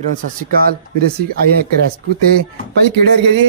ਵੀਰਾਂ ਨੂੰ ਸਤਿ ਸ਼੍ਰੀ ਅਕਾਲ। ਵੀਰੇ ਅਸੀਂ ਆਏ ਹਾਂ ਇੱਕ ਰੈਸਕਿਊ ਤੇ। ਭਾਈ ਕਿਹੜੇ ਏਰੀਆ ਜੀ?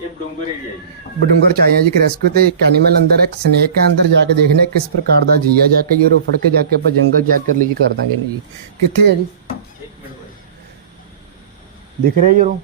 ਇਹ ਬਡੂੰਗਰ ਏਰੀਆ ਜੀ। ਬਡੂੰਗਰ ਚ ਆਏ ਹਾਂ ਜੀ ਇੱਕ ਰੈਸਕਿਊ ਤੇ। ਇੱਕ ਐਨੀਮਲ ਅੰਦਰ ਇੱਕ ਸਨੇਕ ਹੈ। ਅੰਦਰ ਜਾ ਕੇ ਦੇਖਨੇ ਕਿਸ ਪ੍ਰਕਾਰ ਦਾ ਜੀ ਆ। ਜਾ ਕੇ ਯੂਰੋ ਫੜ ਕੇ ਜਾ ਕੇ ਆਪਾਂ ਜੰਗਲ ਜਾ ਕੇ ਰਿਲੀਜ਼ ਕਰ ਦਾਂਗੇ ਜੀ। ਕਿੱਥੇ ਹੈ ਜੀ? ਦਿਖ ਰਿਹਾ ਯੂਰੋ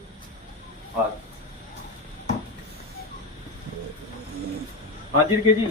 ਹਾਂਜੀ ਰਕੇ ਜੀ।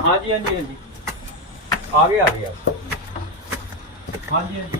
ਹਾਂਜੀ ਹਾਂਜੀ ਹਾਂਜੀ। ਆ ਗਏ ਆ ਗਏ। ਹਾਂਜੀ ਹਾਂਜੀ।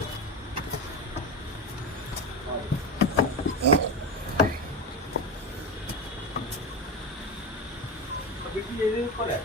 ਉੱਪਰ ਹੈ।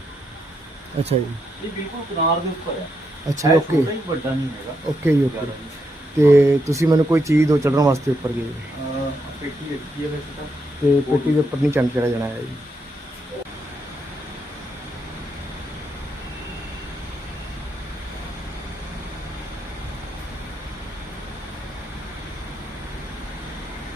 ਅੱਛਾ ਜੀ। ਇਹ ਬਿਲਕੁਲ ਕਿਨਾਰ ਦੇ ਉੱਪਰ ਹੈ। ਅੱਛਾ ਓਕੇ ਹੀ ਵੱਡਾ ਨਹੀਂ ਹੈਗਾ। ਓਕੇ ਜੀ ਓਕੇ। ਤੇ ਤੁਸੀਂ ਮੈਨੂੰ ਕੋਈ ਚੀਜ਼ ਦੋ ਚੜਨ ਵਾਸਤੇ ਉੱਪਰ ਗਏ। ਅਹ ਪੇਟੀ ਰੱਖੀ ਹੈ ਵੈਸੇ ਤਾਂ। ਤੇ ਪੇਟੀ ਦੇ ਉੱਪਰ ਨਹੀਂ ਚੰਨ ਚੜਾ ਜਾਣਾ ਹੈ ਜੀ।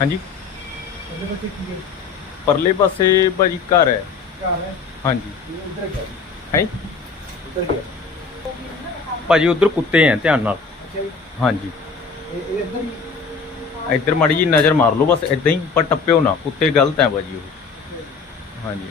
ਹਾਂਜੀ। ਪਰਲੇ ਪਾਸੇ ਭਾਜੀ ਘਰ ਹੈ। ਹਾਂਜੀ। ਹੈ। ਭਾਜੀ ਉਧਰ ਕੁੱਤੇ ਹੈ ਧਿਆਨ ਨਾਲ। ਹਾਂਜੀ। ਇੱਧਰ ਮਾੜੀ ਜੀ ਨਜ਼ਰ ਮਾਰ ਲਓ ਬਸ ਇਦਾਂ ਹੀ ਪਰ ਟੱਪਿਓ ਨਾ। ਕੁੱਤੇ ਗਲਤ ਹੈ ਭਾਜੀ ਉਹ। ਹਾਂਜੀ।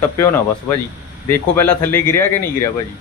ਟੱਪਿਓ ਨਾ ਬਸ ਭਾਜੀ। ਦੇਖੋ ਪਹਿਲਾਂ ਥੱਲੇ ਗਿਰਿਆ ਕਿ ਨਹੀਂ ਗਿਰਿਆ ਭਾਜੀ?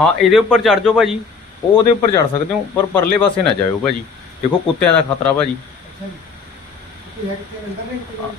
ਹਾਂ ਇਹਦੇ ਉੱਪਰ ਚੜ ਜਾਓ ਭਾਜੀ। ਉਹ ਉਹਦੇ ਉੱਪਰ ਚੜ ਸਕਦੇ ਹੋ ਪਰ ਪਰਲੇ ਪਾਸੇ ਨਾ ਜਾਇਓ ਭਾਜੀ। ਦੇਖੋ ਕੁੱਤਿਆਂ ਦਾ ਖਤਰਾ ਭਾਜੀ।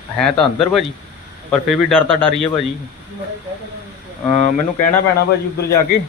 ਹੈ ਤਾਂ ਅੰਦਰ ਭਾਜੀ ਪਰ ਫਿਰ ਵੀ ਡਰ ਤਾਂ ਡਰ ਹੀ ਹੈ ਭਾਜੀ। ਮੈਨੂੰ ਕਹਿਣਾ ਪੈਣਾ ਭਾਜੀ ਉੱਧਰ ਜਾ ਕੇ।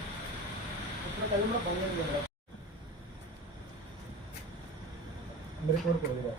ਮੇਰੇ ਕੋਲ ਕੋਈ ਨਹੀਂ।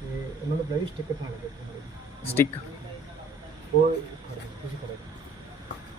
ਤੇ ਉਹਨਾਂ ਨੂੰ ਬੜੀ ਸਟਿੱਕ ਖਾਣ ਦੇ ਸਟਿਕ ਉਹ ਖੜੇ, ਤੁਸੀਂ ਖੜੇ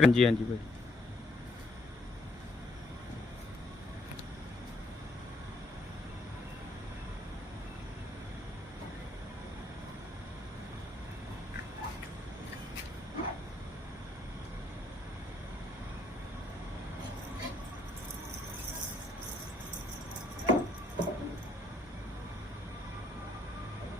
ਹਾਂਜੀ ਹਾਂਜੀ ਭਾਜੀ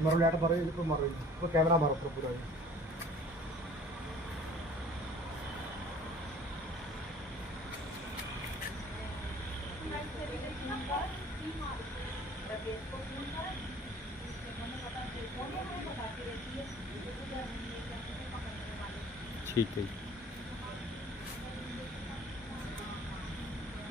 ਮਾਰੋ ਲੈਟ ਮਾਰੋ ਇਹਦੇ ਕੋਲ ਮਾਰੋ ਉਹ ਕੈਮਰਾ ਮਾਰੋ ਉੱਪਰ ਪੂਰਾ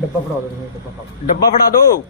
ਜੀ ਠੀਕ ਹੈ ਜੀ ਡੱਬਾ ਫੜਾ ਦਿਓ ਤੁਸੀਂ ਡੱਬਾ ਫੜਾ ਦਿਓ। ਡੱਬਾ ਫੜਾ ਦਿਓ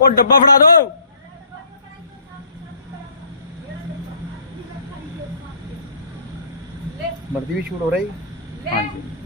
ਉਹ ਡੱਬਾ ਫੜਾ ਦਿਓ ਵਰਦੀ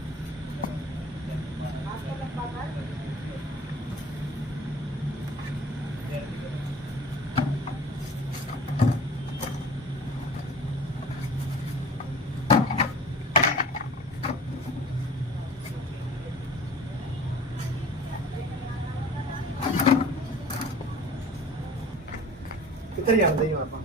ਕਿੱਧਰ ਜਾਂਦੇ ਹਾਂ ਆਪਾਂ?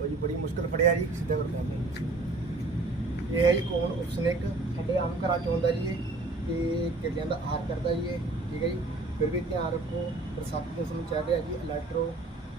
ਜੀ ਬੜੀ ਮੁਸ਼ਕਲ ਫੜਿਆ ਜੀ, ਸਿੱਧਾ ਕਰ ਲਿਆ ਇਹ ਹੈ ਜੀ ਕੋਨ ਉਪਸਨੇਕ ਸਾਡੇ ਆਮ ਘਰਾਂ ਚ ਹੁੰਦਾ ਜੀ ਇਹ। ਤੇ ਕਿਰਿਆਂ ਦਾ ਆਰ ਕਰਦਾ ਜੀ ਇਹ ਠੀਕ ਹੈ ਜੀ? ਫਿਰ ਵੀ ਧਿਆਨ ਰੱਖੋ ਬਰਸਾਤੀ ਮੌਸਮ ਚੱਲ ਰਿਹਾ ਜੀ ਅਲਰਟ ਰਹੋ।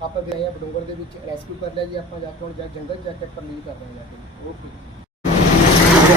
ਆਪਾਂ ਗਏ ਆ ਬਡੂੰਗਰ ਦੇ ਵਿੱਚ ਰੈਸਕਿਊ ਕਰ ਲਿਆ ਜੀ ਆਪਾਂ ਜਾ ਕੇ ਹੁਣ ਜਾ ਜੰਗਲ ਚੈੱਕ ਕੇ ਪਰਲੀਨ ਕਰ ਰਹੇ ਹਾਂ ਜੀ। ਓਕੇ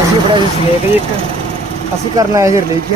ਅਸੀਂ ਬੜਾ ਜੀ ਸਨੇਕ ਜੀ ਇੱਕ। ਅਸੀਂ ਕਰਨਾ ਹੈ ਜੀ ਰਿਲੀਜ਼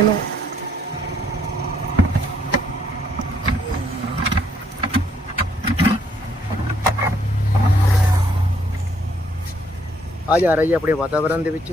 ਆ ਜਾ ਰਿਹਾ ਜੀ ਆਪਣੇ ਵਾਤਾਵਰਣ ਦੇ ਵਿੱਚ।